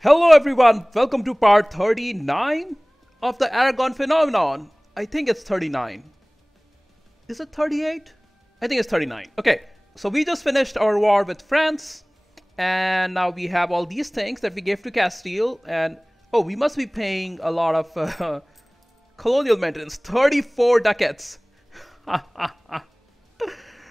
Hello everyone, welcome to part 39 of the Aragon phenomenon. I think it's 39. Is it 38? I think it's 39. Okay, so we just finished our war with France and now we have all these things that we gave to Castile and oh, we must be paying a lot of uh, colonial maintenance. 34 ducats. uh,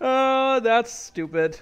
that's stupid.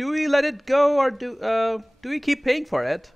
Do we let it go or do uh, do we keep paying for it?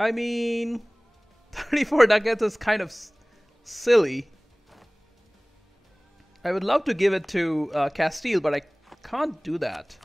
I mean, 34 ducats is kind of silly. I would love to give it to uh, Castile, but I can't do that.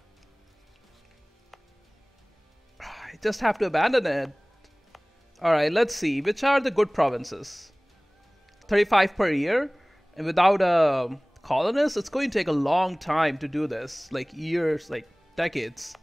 I just have to abandon it. Alright, let's see. Which are the good provinces? 35 per year? And without a colonists, it's going to take a long time to do this. Like years, like decades.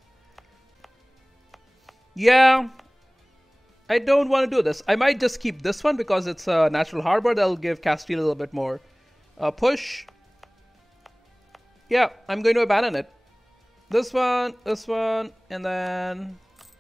Yeah. I don't want to do this. I might just keep this one because it's a natural harbor. That'll give Castile a little bit more uh, push. Yeah, I'm going to abandon it. This one, this one, and then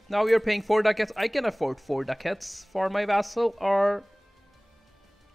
now we are paying 4 ducats. I can afford 4 ducats for my vassal, or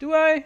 do I?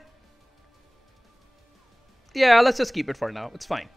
Yeah, let's just keep it for now. It's fine.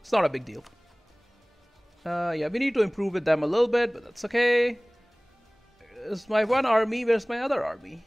It's not a big deal. Uh, yeah, we need to improve with them a little bit, but that's okay. Is my one army? Where's my other army?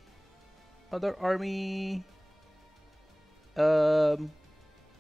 Other army... Um...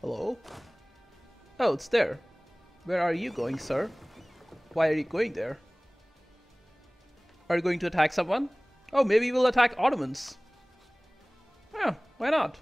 Hello? Oh, it's there. Where are you going, sir? Why are you going there? Are you going to attack someone? Oh, maybe we'll attack Ottomans. Yeah, why not?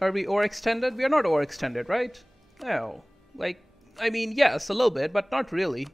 Are we overextended? We are not overextended, right? No. Like, I mean, yes, a little bit, but not really.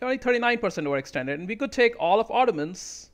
Only 39% overextended, and we could take all of Ottomans.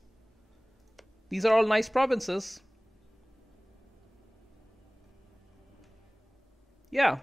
These are all nice provinces. Yeah.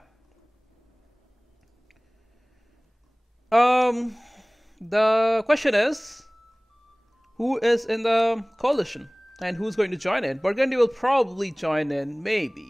Um, the question is, who is in the coalition? And who's going to join in? Burgundy will probably join in, maybe.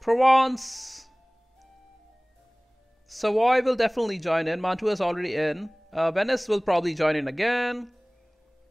Provence. Savoy will definitely join in. Mantua is already in. Uh, Venice will probably join in again.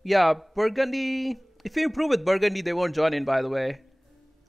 Yeah, Burgundy. If you improve with Burgundy, they won't join in, by the way.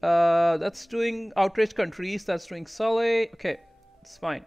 Uh, that's doing outrage countries. That's doing Sully. Okay, it's fine.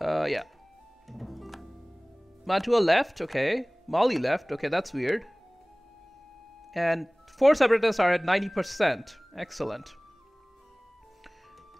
Uh, yeah. Mantua left. Okay. Mali left. Okay, that's weird. And four separatists are at 90%. Excellent.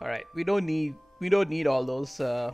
All right, we don't need we don't need all those uh,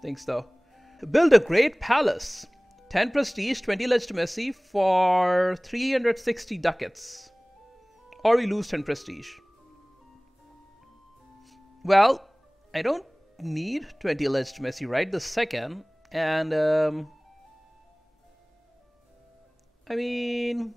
things though. Build a great palace. 10 prestige, 20 legitimacy for 360 ducats. Or we lose 10 prestige. Well, I don't need 20 legitimacy right the second. And um, I mean,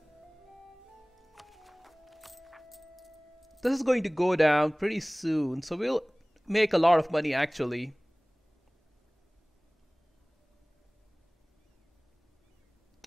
this is going to go down pretty soon, so we'll make a lot of money actually.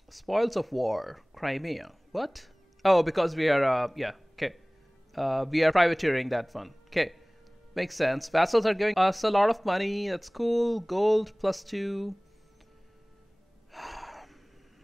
Spoils of war, Crimea. What? Oh, because we are, uh, yeah, okay. Uh, we are privateering that one. Okay, makes sense. Vassals are giving us a lot of money. That's cool. Gold plus two.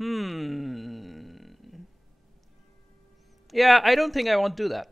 Hmm. Yeah, I don't think I want to do that.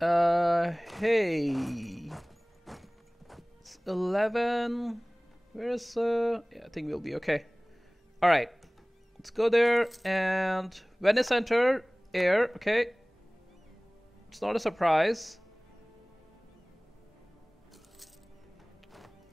Uh, hey. It's 11. Where is, uh, yeah, I think we'll be okay. All right. Let's go there and Venice Center, air, okay. It's not a surprise.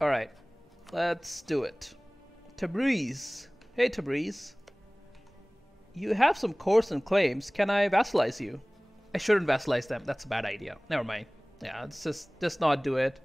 All right, let's do it. Tabriz. Hey Tabriz. You have some cores and claims. Can I vassalize you? I shouldn't vassalize them. That's a bad idea. Never mind. Yeah, let's just, just not do it.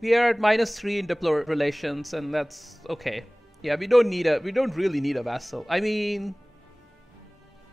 We are at minus three in diplo relations, and that's okay. Yeah, we don't need a, we don't really need a vassal. I mean,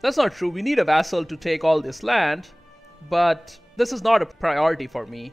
that's not true. We need a vassal to take all this land, but this is not a priority for me.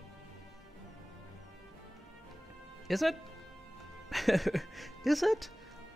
Is it? is it?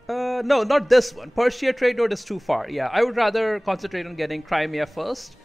Uh, no, not this one. Persia trade road is too far. Yeah, I would rather concentrate on getting Crimea first.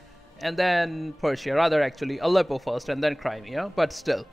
and then Persia. Rather, actually, Aleppo first and then Crimea. But still,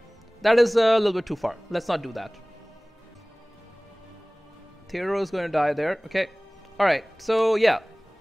that is a little bit too far. Let's not do that. Theodore is going to die there. Okay. All right. So yeah,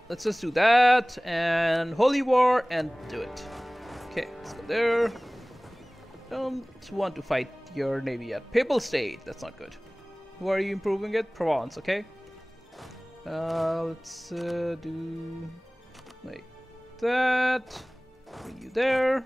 let's just do that and Holy War and do it. Okay, let's go there. Don't want to fight your navy yet. Papal State. That's not good. Who are you improving it? Provence. Okay. Uh, let's uh, do like that. Bring you there.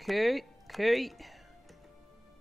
Okay, okay.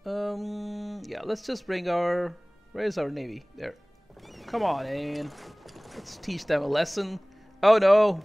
Um, yeah, let's just bring our... Where's our navy? There. Come on, and let's teach them a lesson. Oh no!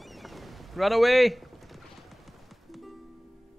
Run away!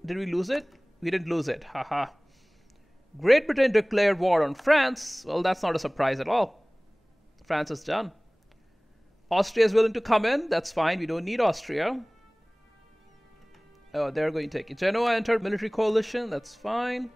Did we lose it? We didn't lose it. Haha. Great Britain declared war on France. Well, that's not a surprise at all. France is done. Austria is willing to come in. That's fine. We don't need Austria. Oh, they're going to take it. Genoa entered military coalition. That's fine.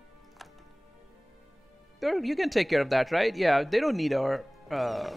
They're, you can take care of that, right? Yeah, they don't need our... Uh...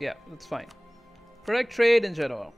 Yeah, that's fine. Protect trade in Genoa.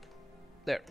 There.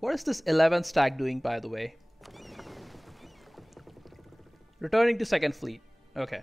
What is this 11 stack doing, by the way? Returning to second fleet. Okay.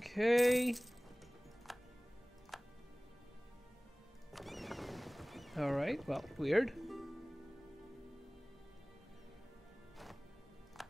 Okay. Alright, well, weird.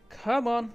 Come on.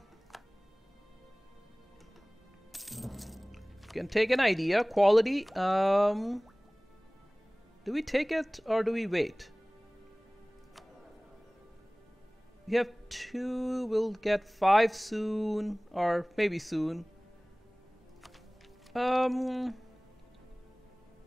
Can take an idea. Quality. Um, do we take it or do we wait? We have two. We'll get five soon or maybe soon. Um,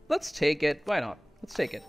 let's take it. Why not? Let's take it.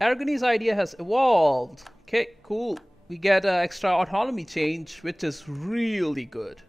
Aragonese idea has evolved. Okay, cool. We get uh, extra autonomy change, which is really good.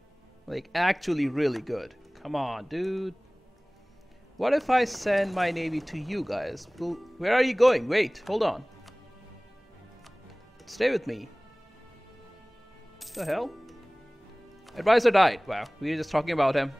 Like, actually really good. Come on, dude. What if I send my navy to you guys? Where are you going? Wait, hold on. Stay with me. The hell? Advisor died. Wow, we were just talking about him.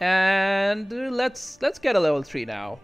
And let's let's get a level 3 now.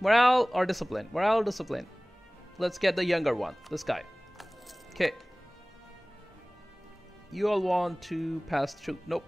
Morale or discipline? Morale or discipline? Let's get the younger one. This guy. Okay. You all want to pass through. Nope.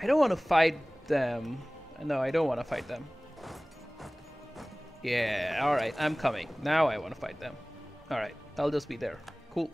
I don't want to fight them. No, I don't want to fight them. Yeah, alright, I'm coming. Now I want to fight them. Alright, I'll just be there. Cool.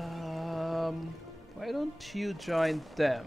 Um, why don't you join them?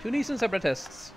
Tunisian separatists.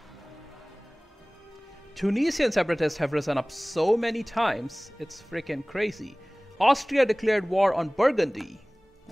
Tunisian separatists have risen up so many times, it's freaking crazy. Austria declared war on Burgundy.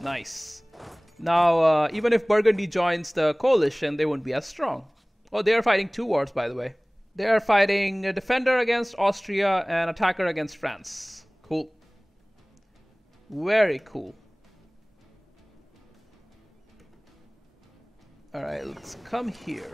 Nice. Now, uh, even if Burgundy joins the coalition, they won't be as strong. Oh, they are fighting two wars, by the way. They are fighting a defender against Austria and attacker against France. Cool. Very cool. Alright, let's come here.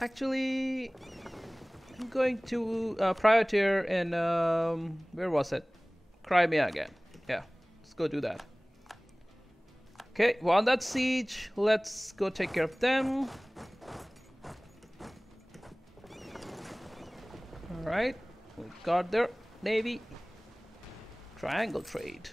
Actually, I'm going to uh, privateer in, um, where was it? Crimea again. Yeah, let's go do that. Okay, won that siege. Let's go take care of them. Alright, we got their navy. Triangle trade.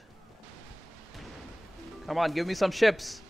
Come on, give me some ships.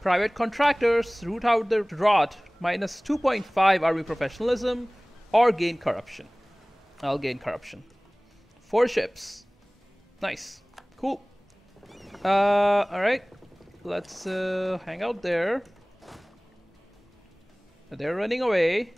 Private contractors, root out the rot, minus 2.5 army professionalism, or gain corruption. I'll gain corruption. Four ships. Nice. Cool. Uh, alright. Let's uh, hang out there. They're running away.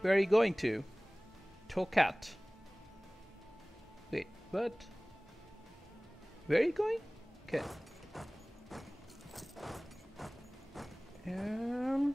Where are you going to? Tokat. Wait, what? Where are you going? Okay. Um.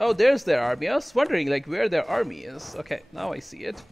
Oh, there's their army. I was wondering, like, where their army is. Okay, now I see it.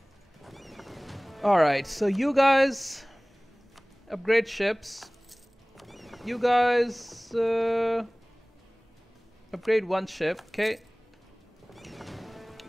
Alright, so you guys upgrade ships. you guys uh, upgrade one ship, okay?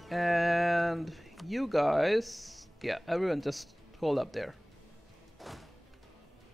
And you guys, yeah, everyone just hold up there.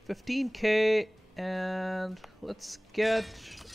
15k and let's get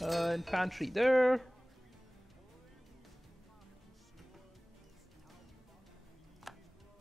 uh, infantry there.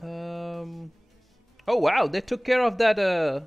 Um, oh wow, they took care of that. Uh,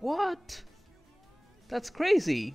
what? That's crazy.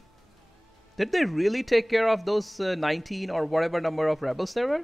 Did they really take care of those uh, 19 or whatever number of rebels there were?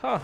Huh.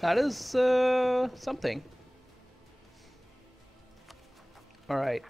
That is uh, something. Alright.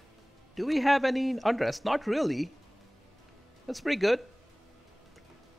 Do we have any unrest? Not really. That's pretty good.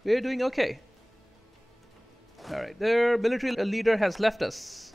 We're doing okay. Alright, their military leader has left us.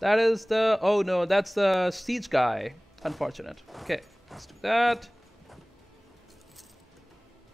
That is the... Oh no, that's the siege guy. Unfortunate. Okay, let's do that.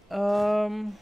Um...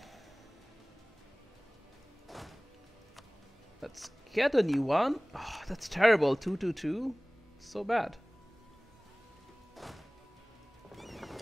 Let's get a new one. Oh, that's terrible. 222. So bad.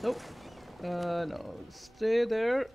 Nope. Uh, no. Stay there.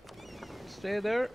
Stay there.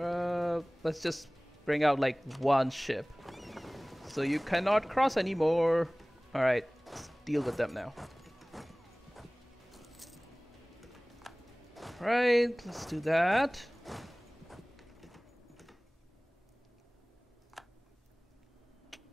Uh, let's just bring out like one ship. So you cannot cross anymore. Alright, deal with them now. Right, let's do that.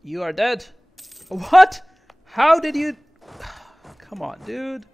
You are dead. What? How did you... Come on, dude.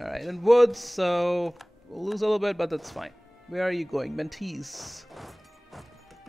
Alright, and woods, so we'll lose a little bit, but that's fine. Where are you going? Mentese.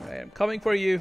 I'm coming for you.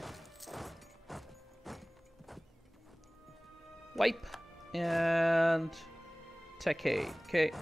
Wipe. And... Teke. Okay.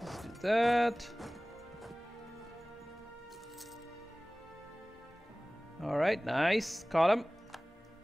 Let's do that. Alright, nice. Caught him.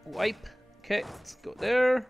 Wipe. Okay, let's go there.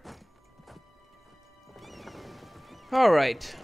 Alright.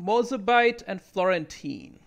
Mozabite and Florentine.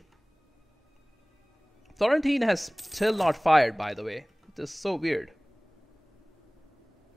Florentine has still not fired, by the way. This is so weird.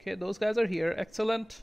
Okay, those guys are here. Excellent.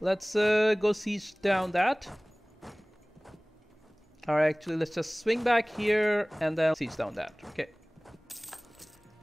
Let's uh, go siege down that. Alright, actually, let's just swing back here and then siege down that. Okay.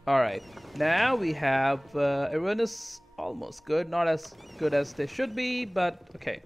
Alright, now we have... Uh, everyone is almost good. Not as good as they should be, but okay.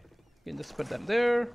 You can just put them there.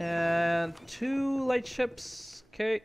And two light ships. Okay.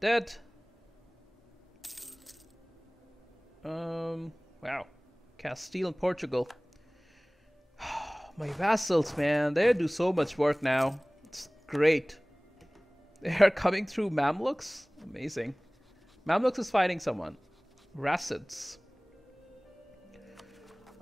Dead. Um, wow. Castile and Portugal. My vassals, man, they do so much work now. It's great. They are coming through Mamluks? Amazing. Mamluks is fighting someone. Rassids.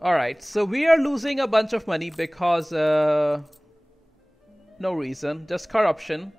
Alright, so we are losing a bunch of money because... Uh, no reason. Just corruption.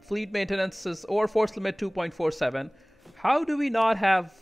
Fleet maintenance is over force limit 2.47. How do we not have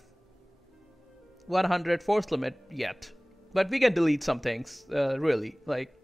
100 force limit yet? But we can delete some things, uh, really. Like,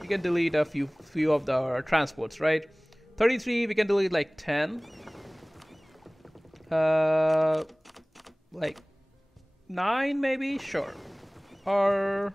we can delete a few few of the transports, right? 33, we can delete like 10. Uh, like 9 maybe? Sure. Or,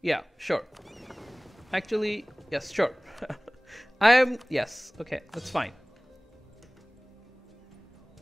yeah, sure. Actually, yes, sure. I am, yes, okay, that's fine.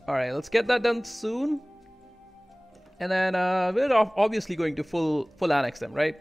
Alright, let's get that done soon. And then uh, we're obviously going to full full annex them, right?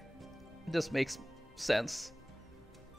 It just makes sense.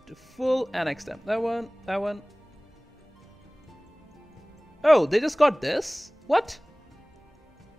To full annex them. That one, that one. Oh, they just got this? What?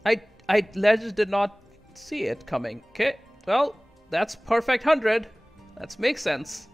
I I legit did not see it coming. Okay, well, that's perfect 100. That makes sense.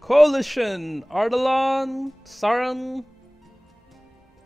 Coalition, Ardalan, Saran.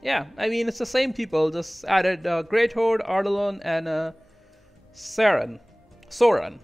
Yeah, I mean, it's the same people, just added uh, Great Horde, Ardalan, and uh, Saran. Soran.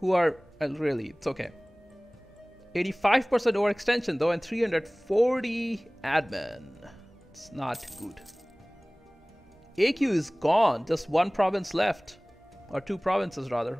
Who are, uh, really, it's okay. 85% overextension though, and 340 admin. It's not good. AQ is gone. Just one province left. Or two provinces, rather.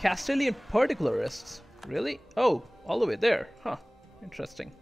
Castilian particularists. Really? Oh, all the way there. Huh. Interesting.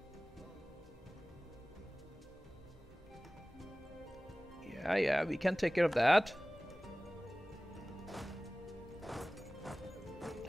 Yeah, yeah, we can take care of that.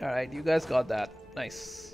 Alright, you guys got that. Nice.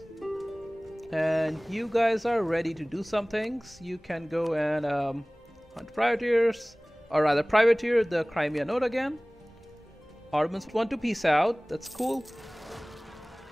And you guys are ready to do some things. You can go and um, privateers, or rather privateer the Crimea node again. Ottomans want to peace out. That's cool.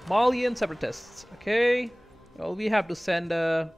Malian separatists. Okay. Well, we have to send a... Uh,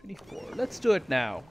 24. Let's do it now.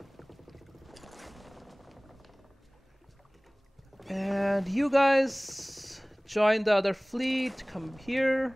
And you guys join the other fleet. Come here.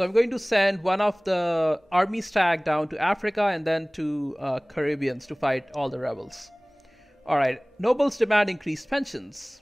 So I'm going to send one of the army stack down to Africa and then to uh, Caribbeans to fight all the rebels. Alright, nobles demand increased pensions.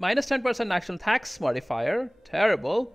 Minus 10% national tax modifier, terrible.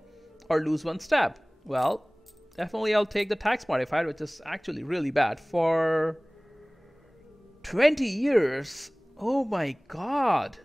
Or lose one step. Well, definitely I'll take the tax modifier, which is actually really bad. For 20 years? Oh my god.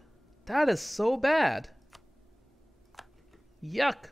That is so bad. Yuck.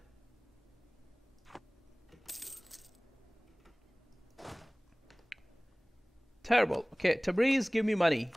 Terrible. Okay, Tabriz, give me money.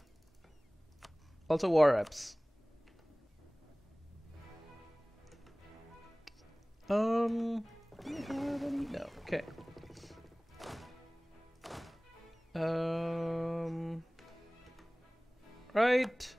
Also war reps. Um, do you have any? No. Okay. Um. Right.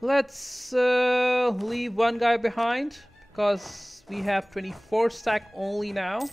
Let's uh, leave one guy behind because we have 24 stack only now.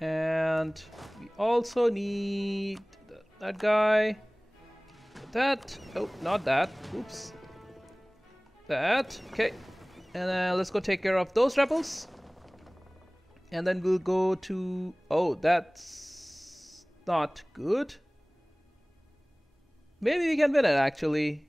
And we also need that guy. That. Oh, not that. Oops. That. Okay. And then let's go take care of those rebels. And then we'll go to... Oh, that's not good. Maybe we can win it, actually.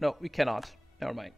No, we cannot. Never mind.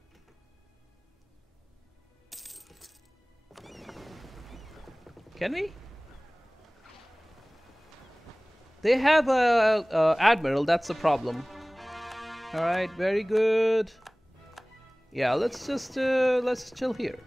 Can we? They have a, a admiral. That's the problem. All right, very good. Yeah, let's just uh, let's chill here.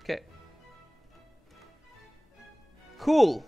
Okay. Cool.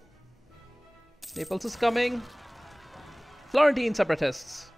Naples is coming. Florentine separatists.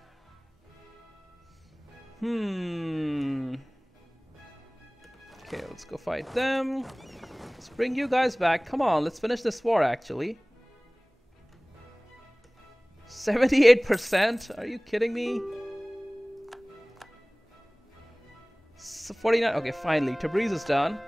Hmm. Okay, let's go fight them. Let's bring you guys back. Come on, let's finish this war actually. 78%? Are you kidding me? 49. Okay, finally. Tabriz is done.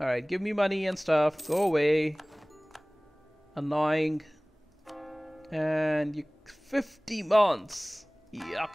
Alright, give me money and stuff. Go away. Annoying. And you 50 months. Yuck.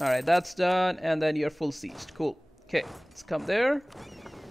Alright, that's done. And then you're full sieged. Cool. Okay, let's come there.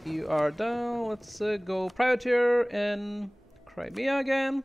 You are done. Let's uh, go privateer in Crimea again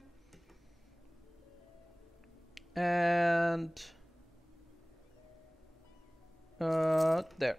and uh, there.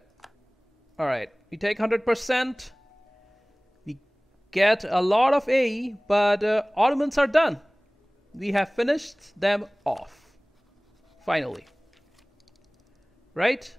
All right, we take 100%. We get a lot of AE, but uh, Ottomans are done. We have finished them off. Finally. Right?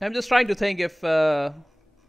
I'm just trying to think if uh,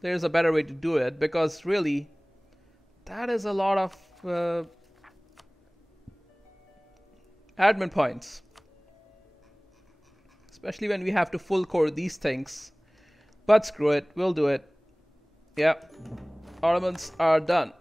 there's a better way to do it because really that is a lot of uh, admin points. Especially when we have to full core these things. But screw it, we'll do it. Yep. Ottomans are done.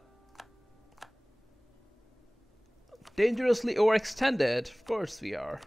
Dangerously overextended. Of course we are.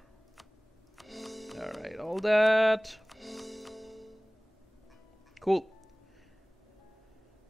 Alright, all that. Cool.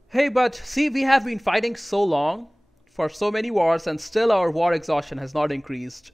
Hey, but see, we have been fighting so long for so many wars and still our war exhaustion has not increased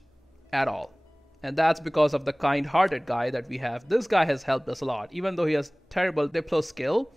at all. And that's because of the kind-hearted guy that we have. This guy has helped us a lot. Even though he has terrible Diplo skill,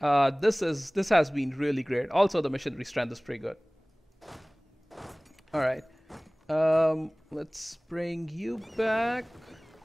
uh, this is this has been really great. Also, the missionary strength is pretty good. All right. Um, let's bring you back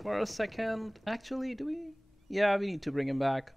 for a second. Actually, do we? Yeah, we need to bring him back.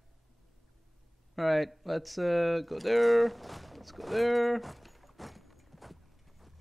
All right, let's uh, go there. Let's go there.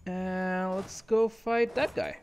And let's go fight that guy.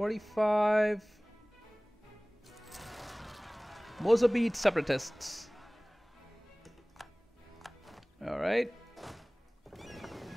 45. Mozambique separatists. Alright.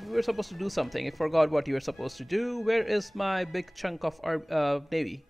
We were supposed to do something. I forgot what you were supposed to do. Where is my big chunk of our uh, navy?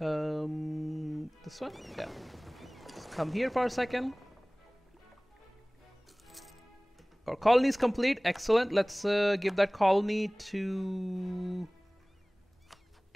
Um, this one? Yeah. Let's come here for a second. Our colony is complete. Excellent. Let's uh, give that colony to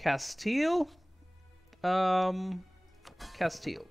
Castile. Um, Castile.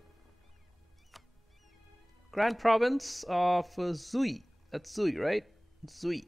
Grand Province of uh, Zui. That's Zui, right? Zui.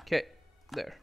Okay, there.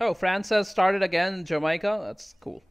Oh, France has started again in Jamaica. That's cool.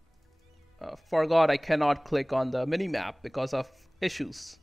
Uh, forgot I cannot click on the mini map because of issues.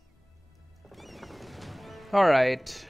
Alright.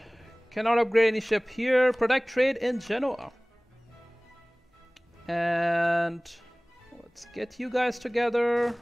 Cannot upgrade any ship here. Protect trade in Genoa. And let's get you guys together.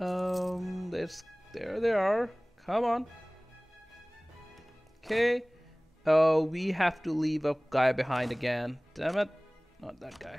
Um, there's, there they are. Come on. Okay. Oh, we have to leave a guy behind again. Damn it. Not that guy.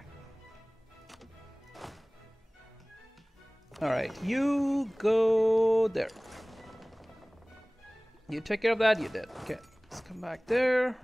Alright, you go there. You take care of that? You did. Okay, let's come back there.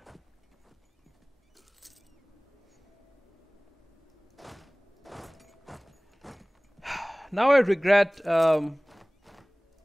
now I regret... Um,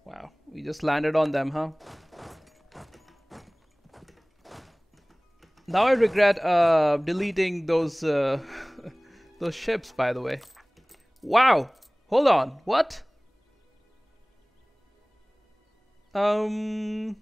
wow, we just landed on them, huh? Now I regret uh, deleting those uh, those ships, by the way. Wow, Hold on, what? Um,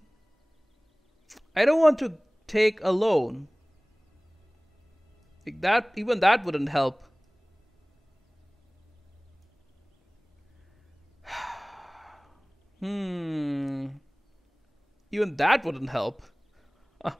I don't want to take a loan. Like that, even that wouldn't help. hmm. Even that wouldn't help.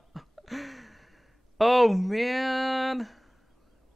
oh man.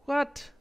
What?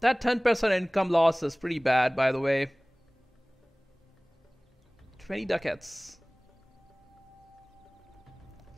That 10% income loss is pretty bad, by the way. 20 ducats.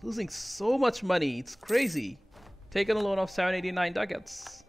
Losing so much money, it's crazy. Taking a loan of 789 ducats.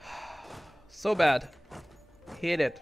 so bad. Hate it.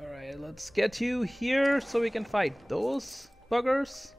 Alright, let's get you here so we can fight those buggers.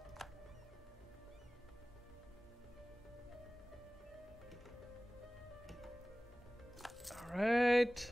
Alright.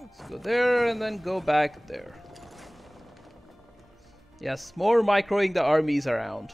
Let's go there and then go back there. Yes, more microing the armies around.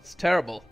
It's terrible.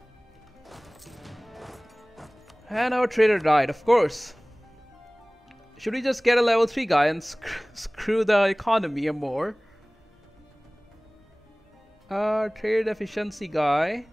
And our trader died, of course. Should we just get a level 3 guy and sc screw the economy a more? Uh, trade efficiency guy.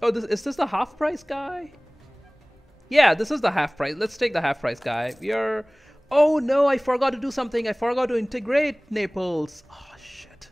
Oh, this, is this the half price guy? Yeah, this is the half price. Let's take the half price guy. We are... Oh no, I forgot to do something. I forgot to integrate Naples. Oh shit.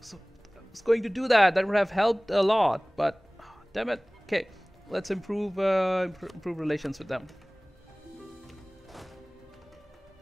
So I was going to do that. That would have helped a lot. But oh, damn it. Okay, let's improve uh, improve relations with them.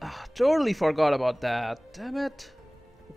Oh, totally forgot about that. Damn it.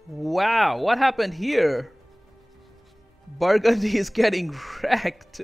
Wow, what happened here? Burgundy is getting wrecked.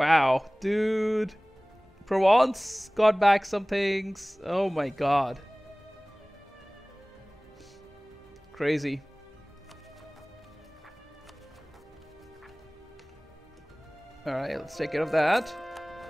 Wow, dude. Provence got back some things. Oh my god. Crazy. Alright, let's take care of that.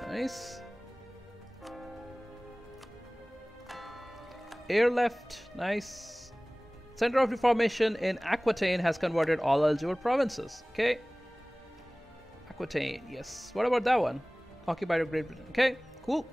Nice. Air left. Nice. Center of Reformation in Aquitaine has converted all eligible provinces. Okay. Aquitaine, yes. What about that one? Occupied of Great Britain. Okay, cool.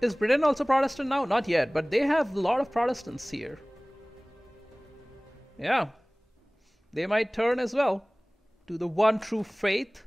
Is Britain also Protestant now? Not yet, but they have a lot of Protestants here. Yeah. They might turn as well to the one true faith.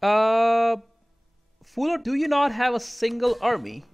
Uh, Fulo, do you not have a single army?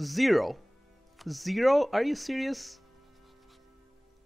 Zero. Zero? Are you serious?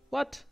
What?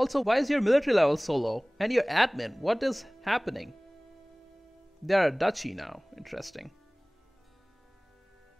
Also, why is your military level so low? And your admin, what is happening? They're a duchy now. Interesting.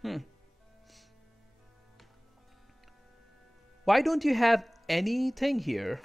Hmm. Why don't you have anything here?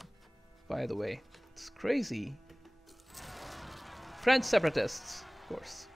By the way, it's crazy. French separatists, of course.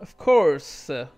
Of course. Uh,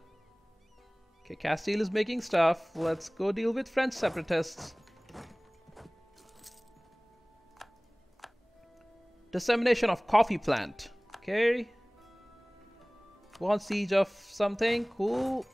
okay, Castile is making stuff. Let's go deal with French separatists. Dissemination of coffee plant. Okay. One siege of something. Cool.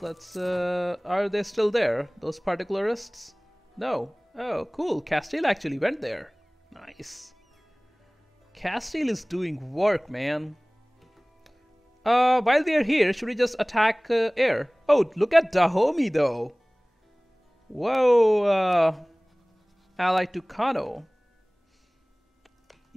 Let's, uh, are they still there? Those particularists? No. Oh, cool. Castile actually went there. Nice. Castile is doing work, man. Uh, while we are here, should we just attack uh, air? Oh, look at Dahomey, though. Whoa, uh, allied to Kano.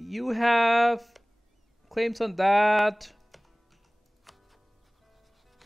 You have claims on that.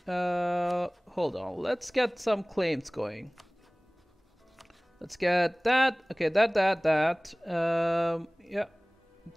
Uh, hold on. Let's get some claims going. Let's get that. Okay, that, that, that. Um, yeah.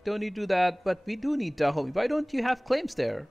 Don't need to do that, but we do need Dahomey. Why don't you have claims there?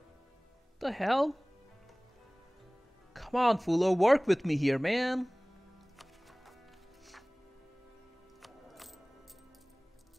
The hell? Come on, Fulo, work with me here, man.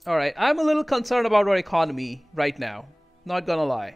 Alright, I'm a little concerned about our economy right now. Not gonna lie.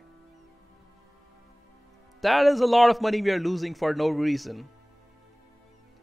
That is a lot of money we are losing for no reason.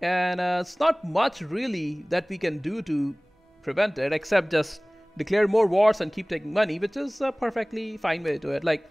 And uh, it's not much really that we can do to prevent it except just declare more wars and keep taking money, which is a perfectly fine way to do it. Like,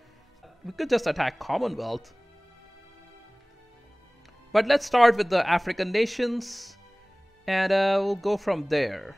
we could just attack Commonwealth. But let's start with the African nations and uh, we'll go from there.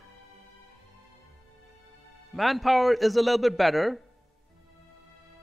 Manpower is a little bit better.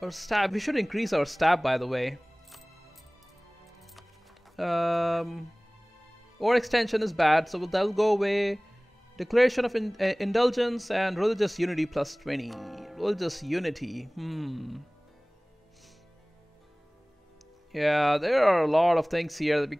Our stab, we should increase our stab by the way. Um, or extension is bad, so that'll go away. Declaration of in, uh, Indulgence and Religious Unity plus 20. Religious Unity, hmm. Yeah, there are a lot of things here that we,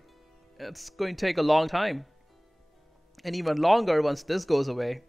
it's going to take a long time. And even longer once this goes away.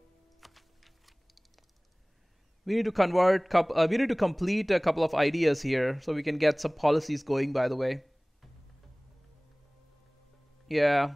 We need to convert, uh, we need to complete a couple of ideas here so we can get some policies going by the way. Yeah.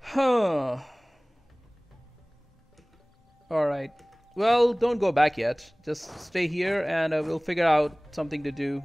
Huh. Alright. Well, don't go back yet. Just stay here and uh, we'll figure out something to do.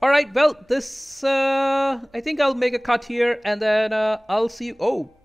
Alright, well, this, uh, I think I'll make a cut here and then uh, I'll see you. Oh,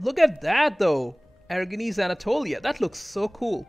Look at that though. Aragonese Anatolia. That looks so cool.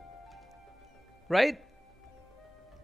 Right?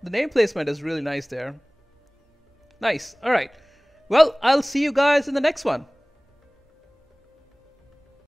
The name placement is really nice there. Nice. Alright. Well, I'll see you guys in the next one.